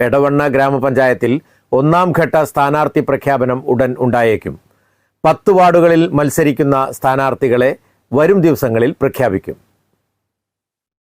എടവണ്ണ ഗ്രാമപഞ്ചായത്തിൽ ഒന്നാം ഘട്ട സ്ഥാനാർത്ഥി പ്രഖ്യാപനം ഉടൻ ഉണ്ടായേക്കും. പത്ത് വാർഡുകളിൽ മത്സരിക്കുന്ന സ്ഥാനാർത്ഥികളെ വരും ദിവസങ്ങളിൽ പ്രഖ്യാപിക്കും.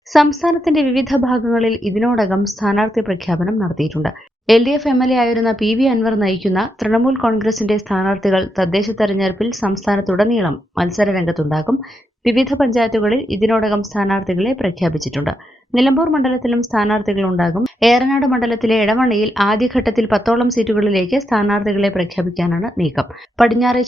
സംസ്ഥാനത്തിന്റെ വിവിധ ഭാഗങ്ങളിൽ ഇതിനോടകം സ്ഥാനാർത്ഥി പ്രഖ്യാപനം നടത്തിയിട്ടുണ്ട്. L D F M L A ആയിരുന്ന പി വി അൻവർ നയിക്കുന്ന തൃണമൂൽ കോൺഗ്രസിന്റെ സ്ഥാനാർത്ഥികൾ തദ്ദേശ തെരഞ്ഞെടുപ്പിൽ സംസ്ഥാനത്തുടനീളം മത്സര രംഗത്തുണ്ടാകും വിവിധ പഞ്ചായത്തുകളിൽ ഇതിനോടകം സ്ഥാനാർത്ഥികളെ പ്രഖ്യാപിച്ചിട്ടുണ്ട്. നിലമ്പൂർ മണ്ഡലത്തിലും സ്ഥാനാർത്ഥികൾ ഉണ്ടാകും. ഏറനാട് മണ്ഡലത്തിലെ ഇടവണ്ണയിൽ ആദ്യഘട്ടത്തിൽ പത്തോളം സീറ്റുകളിലേക്ക് സ്ഥാനാർത്ഥികളെ പ്രഖ്യാപിക്കാനാണ് നീക്കം. പടിഞ്ഞാറെ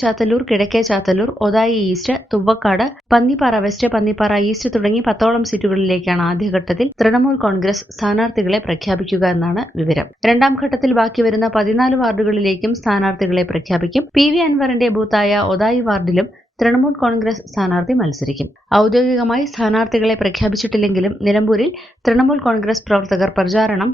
ചാത്തല്ലൂർ കിഴക്കേ Chathalloor Othayi east Thuvvakkad Pannippara west Pannippara east തുടങ്ങി പത്തോളം സീറ്റുകളിലേക്കാണ് ആദ്യഘട്ടത്തിൽ തൃണമൂൽ കോൺഗ്രസ് സ്ഥാനാർത്ഥികളെ പ്രഖ്യാപിക്കുക എന്നാണ് വിവരം. രണ്ടാം ഘട്ടത്തിൽ ബാക്കി വരുന്ന പതിനാല് വാർഡുകളിലേക്കും സ്ഥാനാർത്ഥികളെ പ്രഖ്യാപിക്കും. പി വി അൻവറിന്റെ ബൂത്തായ ഒതായി വാർഡിലും തൃണമൂൽ കോൺഗ്രസ് സ്ഥാനാർത്ഥി മത്സരിക്കും. ഔദ്യോഗികമായി സ്ഥാനാർത്ഥികളെ പ്രഖ്യാപിച്ചിട്ടില്ലെങ്കിലും നിലമ്പൂരിൽ തൃണമൂൽ കോൺഗ്രസ് പ്രവർത്തകർ പ്രചാരണം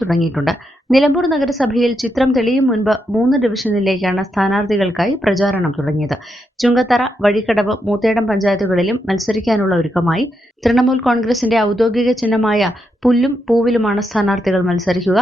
തുടങ്ങിയിട്ടുണ്ട്. നിലമ്പൂർ നഗരസഭയിൽ ചിത്രം തെളിയും മുൻപ് മൂന്ന് ഡിവിഷനിലേക്കാണ് സ്ഥാനാർത്ഥികൾക്കായി പ്രചാരണം തുടങ്ങിയത്. ചുങ്കത്തറ വഴിക്കടവ് മൂത്തേടം പഞ്ചായത്തുകളിലും മത്സരിക്കാനുള്ള ഒരുക്കമായി തൃണമൂൽ കോൺഗ്രസിന്റെ ഔദ്യോഗിക ചിഹ്നമായ പുല്ലും പൂവിലുമാണ് സ്ഥാനാർത്ഥികൾ മത്സരിക്കുക.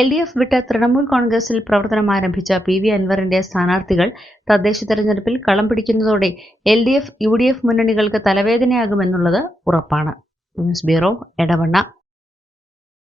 എൽ ഡി എഫ് വിട്ട് തൃണമൂൽ കോൺഗ്രസിൽ പ്രവർത്തനം ആരംഭിച്ച പി വി അൻവറിന്റെ സ്ഥാനാർത്ഥികൾ തദ്ദേശ തെരഞ്ഞെടുപ്പിൽ കളം പിടിക്കുന്നതോടെ L D F U D F മുന്നണികൾക്ക് തലവേദനയാകുമെന്നുള്ളത് ഉറപ്പാണ്. News bureau Edavanna.